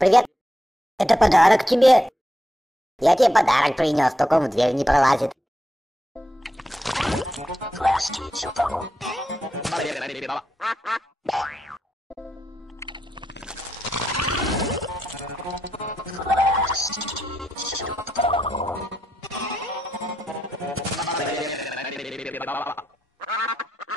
Привет. Это подарок тебе. Я тебе подарок принес, только он в дверь не пролазит.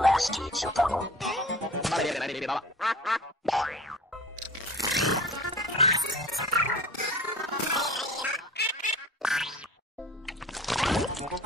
Last teacher, Madre mía, que nadie me llamaba.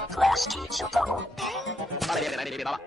Plastic Chicago. Madre mía, que nadie me llamaba.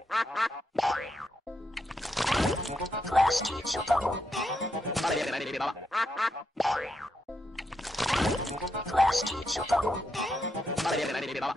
Plastic Chicago. Madre mía, que nadie me llamaba. Plastic Chicago. Madre mía, que nadie me llamaba.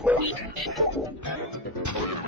Plastic Chicago.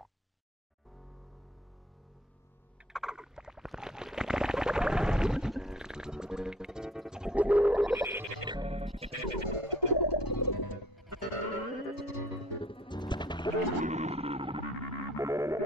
Flash,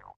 you